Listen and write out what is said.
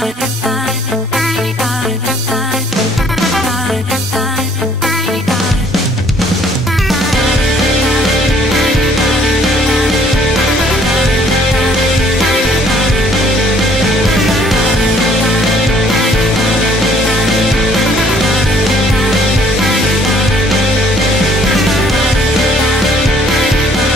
Bye.